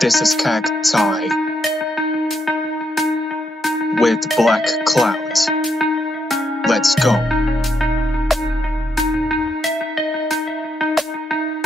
This is KACTAI with black clouds. Let's go.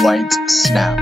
Light snap.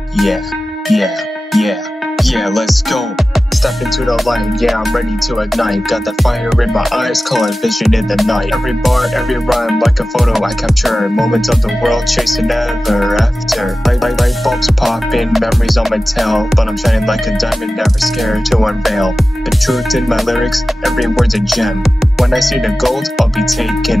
Yeah, yeah, yeah, yeah, let's go. Step into the light, yeah, I'm ready to ignite. Got the fire in my eyes, color vision in the night. Every bar, every rhyme, like a photo I capture. Moments of the world chasing ever after. Light, light, light bulbs popping, memories on my tail. But I'm shining like a diamond, never scared to unveil. The truth in my lyrics, every word's a gem. When I see the gold, I'll be taking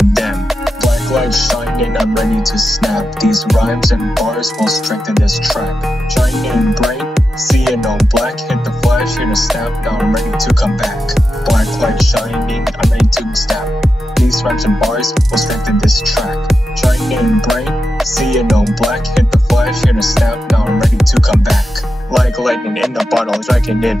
them. Black light shining, I'm ready to snap. These rhymes and bars will strengthen this track. Shining bright, seeing all black, hit the flash, hit a snap, now I'm ready to come back. Black light shining, I'm ready to snap. These rhymes and bars will strengthen this track. Shining bright, seeing all black, hit the flash, hit a snap, now I'm ready to come back. Like lightning in a bottle, striking it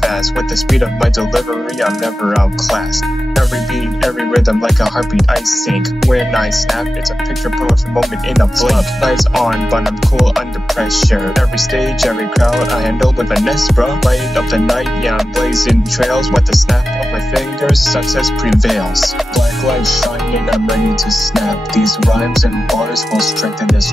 fast. With the speed of my delivery, I'm never outclassed. Every beat, every rhythm, like a heartbeat, I sink. When I snap, it's a picture perfect moment in a blink. Lights on, but I'm cool under pressure. Every stage, every crowd, I handle with finesse, bro. Light of the night, yeah, I'm blazing trails. With the snap of my fingers, success prevails. Black light shining, I'm ready to snap. These rhymes and bars will strengthen this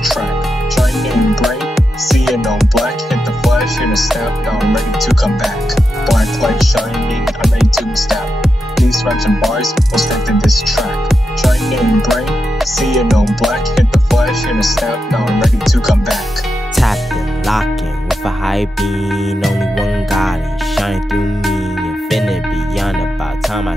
track. Shining bright, seeing all black, hit the flash, hit a snap, now I'm ready to come back. Black light shining, I'm ready to snap. These rhymes and bars will strengthen this track. Shining bright, seeing all black, hit the flash, hit a snap, now I'm ready to come back. Tapped and locking with a high beam. Only one God is shine through me. Infinite beyond about time I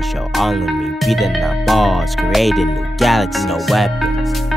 show all of me. Beating out bars, creating new galaxies, no weapons.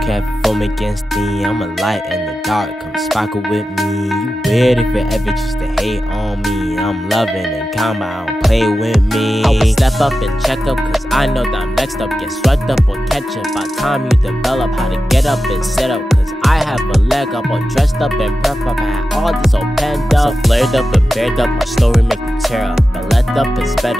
Kept foam against thee. I'm a light in the dark. Come sparkle with me. You weird if it ever just to hate on me. I'm loving and calm, I don't play with me. I will step up and check up, cause I know that I'm next up. Get swept up or catch up. By time you develop how to get up and set up, cause I have a leg up, all dressed up and prep up. I had all this all penned up, so flared up and bared up. My story make me tear up, but let up and sped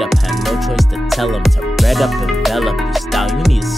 up. Had no choice to tell them to bread up, envelop your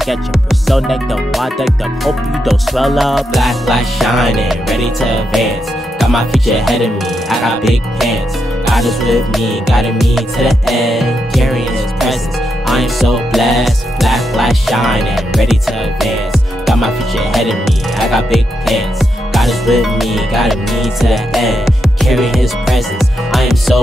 style. You need a sketch up, so necked up, wide decked up. Hope you don't swell up. Black light shining, ready to advance. Got my future ahead of me, I got big pants. God is with me, guiding me to the end. Carrying his presence, I am so blessed. Black light shining, ready to advance. Got my future ahead of me, I got big plans. God is with me, guiding me to the end. Carrying his presence, I am so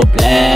blessed.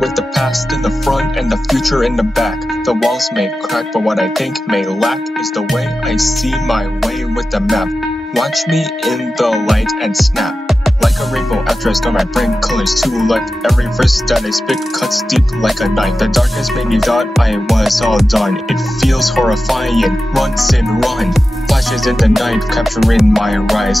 With the past in the front and the future in the back. The walls may crack, but what I think may lack is the way I see my way with the map. Watch me in the light and snap. Like a rainbow after I start my brain colors to life. Every verse that I spit cuts deep like a knife. The darkness made me thought I was all done. It feels horrifying. Runs and run. Flashes in the night, capturing my rise.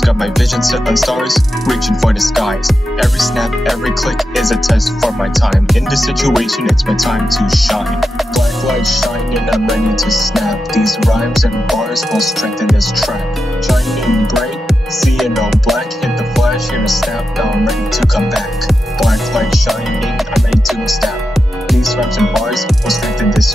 Got my vision set on stars, reaching for the skies. Every snap, every click is a test for my time. In this situation, it's my time to shine. Black light shining, I'm ready to snap. These rhymes and bars will strengthen this track. Shining bright, seeing all black, hit the flash, hit a snap, now I'm ready to come back. Black light shining, I'm ready to snap. These rhymes and bars will strengthen this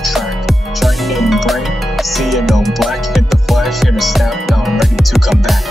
track. Shining bright, seeing all black, hit hit a now I'm ready to come back.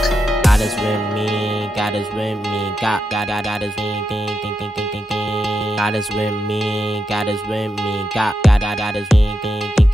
God is with me, God is with me, God, God, God, God is me, ding, ding, ding, ding, ding. God is with me, God is with me, God, God, God, God is me, ding, ding, ding, ding,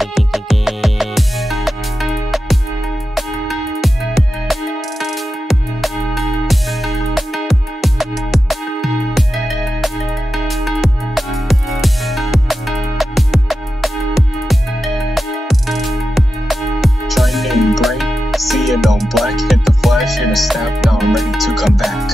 snap, now I'm ready to come back.